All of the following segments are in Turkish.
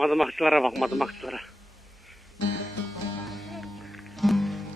Madımakçılara bak madımakçılara.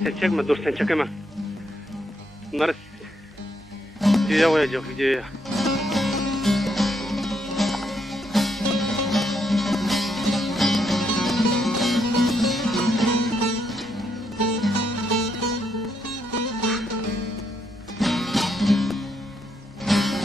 Sen çekme dur sen çekeme. Bunları videoya koyacak videoya.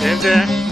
Evde.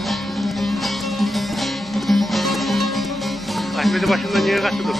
Ahmet'i başından niye kaçırdık?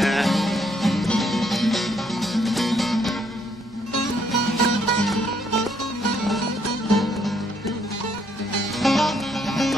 Ee,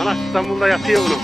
Ana İstanbul'da yatıyor bunu.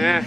He.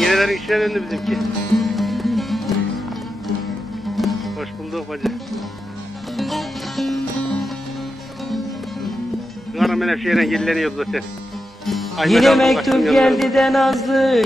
Yenelerin işine döndü bizimki. Hoş bulduk bacı. Kara Menevşehir'den gelileniyordu zaten. Ahmet Yine mektup geldi de nazlı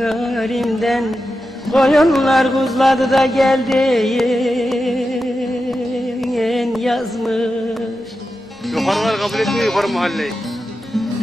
yarimden Koyunlar kuzladı da geldi yazmış Yukarılar kabul etmiyor yukarı mahalleyi.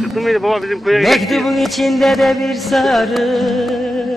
Çıktı mıydı baba bizim köye. Mektubun içinde de bir sarı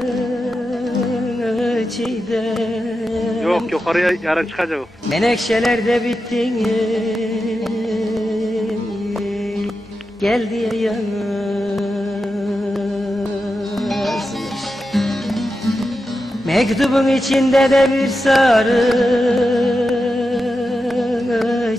çiğdem Yok yukarıya yarın çıkacak o. Menekşeler de bitti Gel diye yazmış Mektubun içinde de bir sarı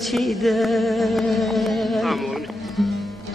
çiğdem.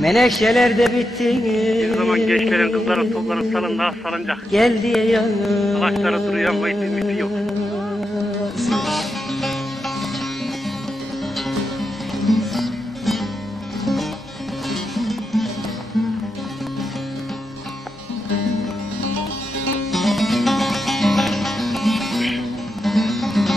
Menekşeler de bitti Bir zaman gençlerin kızların toplanıp salın daha salınacak. Gel diye yazmış Ağaçlara duruyor ama ipi mipi yok.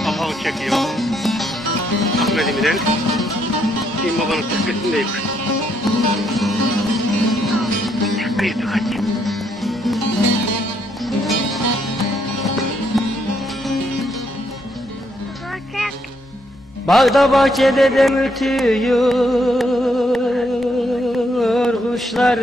Kafamı çekiyor. Ahmet Emin'in Kim babanın tepkisindeyim. Bağda bahçede de mütüyor kuşlar.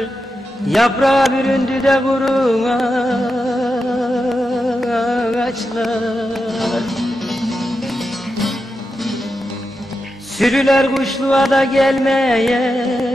Yaprağa büründü de kurun ağaçlar Sürüler kuşluğa da gelmeye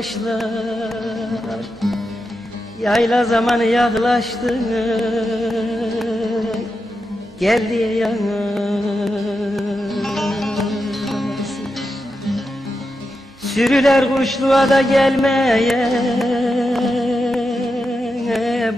başlar Yayla zamanı yaklaştı. Gel diye yalnız Sürüler kuşluğa da gelmeye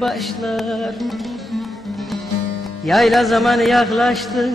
başlar. Yayla zamanı yaklaştı.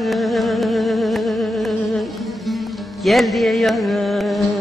Gel diye yazmış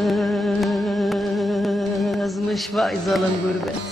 vay zalim gurbet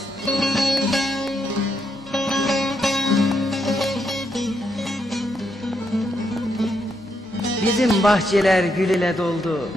Bizim bahçeler gül ile doldu.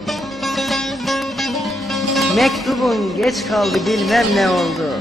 Mektubun geç kaldı bilmem ne oldu.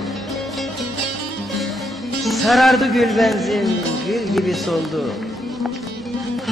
Sarardı gül benzin gül gibi soldu.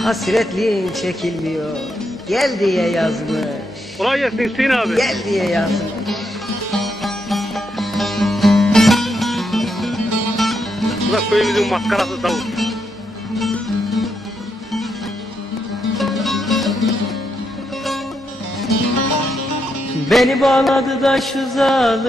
Hasretliğin çekilmiyor. Gel diye yazmış. Kolay gelsin Hüseyin abi. Gel diye yazmış Da köyümüzün maskarası Davut. Beni bağladı da şu zalim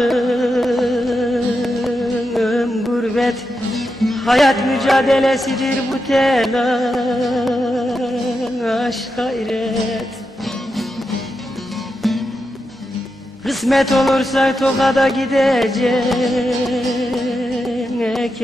gurbet Hayat mücadelesidir bu telaş hayret Kısmet olursa Tokat'a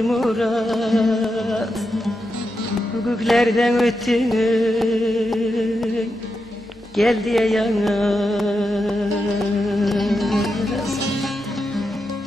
Murat Hukuklerden öttün Gel diye yalnız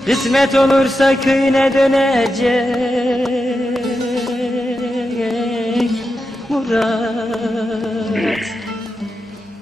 Kısmet olursa köyüne dönecek Murat.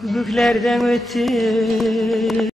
Hukuklerden ötür